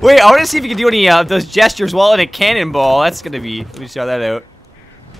Wait, I want to see if you can do any of uh, those gestures while in a cannonball. That's gonna be. Let me try that out.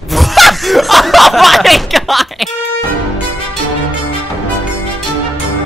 oh my god!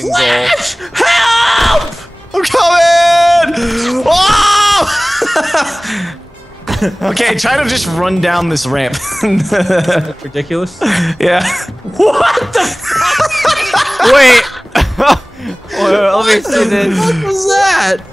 Flash! Help! I'm coming! Oh! okay, try to just run down this ramp. Ridiculous. yeah. What the? Wait. well, let me see this. What was that?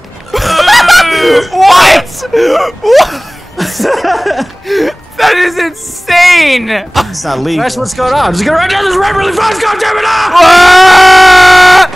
What? that is insane! It's not legal. That's what's going on. I'm just gonna run down this ramp really fast. God damn it! Ah!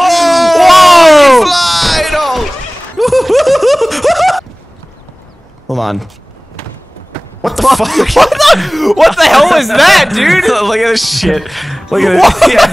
Oh! Fly! No! Hold on. What the fuck? What the, what the hell is that, dude? Look at this shit. Look at this. Yeah.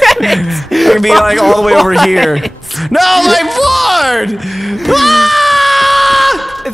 It can be like all the way over here. No, my board! Ah!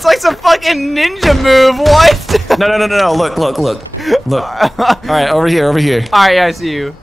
It's like some fucking ninja move. What? No, no, no, no, no. Look, look, look. Look. All right, over here, over here. All right, yeah, I see you.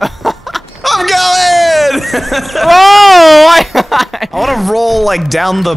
I'm going! oh! I, I want to roll like down the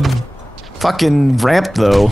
fucking ramp though.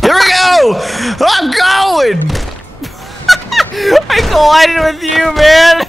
Here we go! I'm going! I collided with you, man.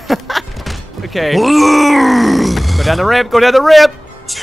okay. go down the ramp. Go down the ramp.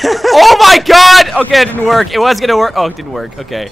oh my god! Okay, it didn't work. It was gonna work. Oh, it didn't work. Okay.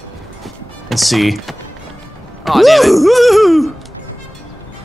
Let's see. Oh damn it.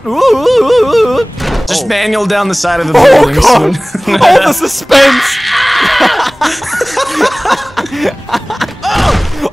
Ooh. Just Oh. manual down the side of the building. Oh building. god! All the suspense!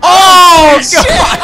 oh god!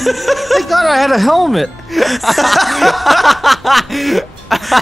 Ow! Fuck! I thought I had a helmet.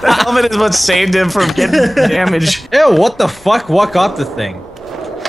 the helmet is what saved him from getting damaged. Ew! What the fuck? What got the thing?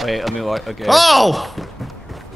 Wait, let me watch. Okay. Oh!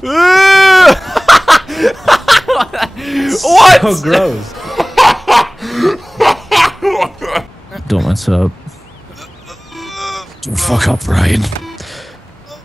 what? So gross. Don't mess up. Don't fuck up, Ryan.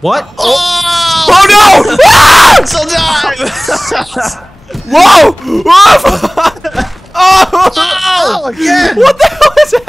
What? Oh! Oh no! Ah! So die! Whoa! oh! Oh, again! What the hell is that?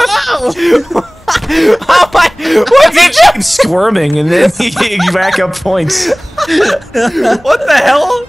oh my! What's he doing? Squirming and then you back up points. What the hell?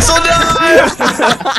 So die!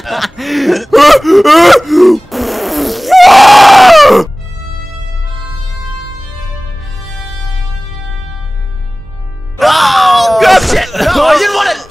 Oh! Good shit! No, I didn't want it!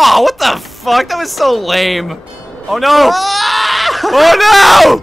Oh, what the fuck? That was so lame. Oh no! Oh no!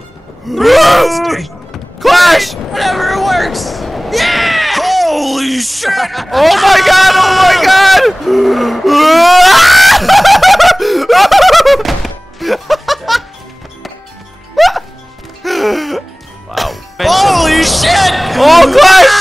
Clash! Whatever it works. Yeah! Holy shit! Oh my god! Oh my god! wow. Holy shit! Oh, Clash!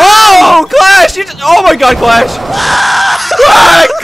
Oh, Clash! You just, oh my god, Clash! Ah, Clash!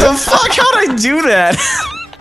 What the fuck? How'd I do that?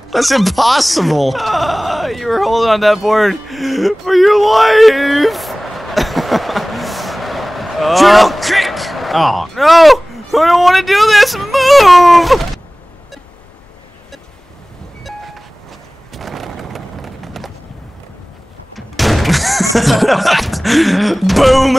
That's impossible. Ah, you were holding on that board for your life. Judo kick! Oh. No! I don't want to do this! Move! Boom!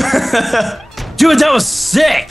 Dude, that was sick!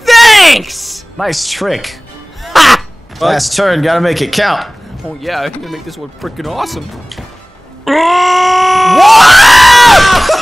Thanks! nice trick. Ha! Last turn, gotta make it count. Oh yeah, I'm gonna make this one freaking awesome. What?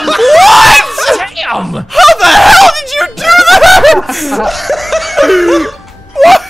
What? Damn! How the hell did you do that? what?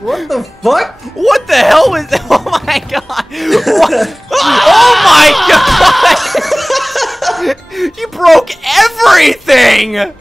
What the fuck? What the hell was? Oh my god! What? Oh my god! you broke everything.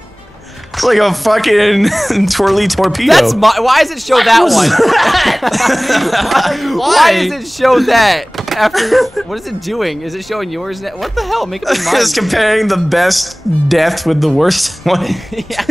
It's like a fucking twirly torpedo. That's my. Why does it show that one? Why does it show that? After what is it doing? Is it showing yours? Now? What the hell? Make up your mind. Just comparing the best death with the worst one. yeah.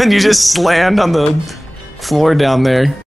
and you just land on the floor down there.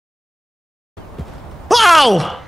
Wow!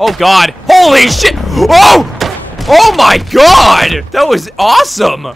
Oh god! Holy shit! Oh! Oh my god! That was awesome!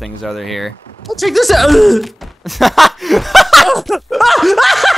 Things are there here? I'll take this out.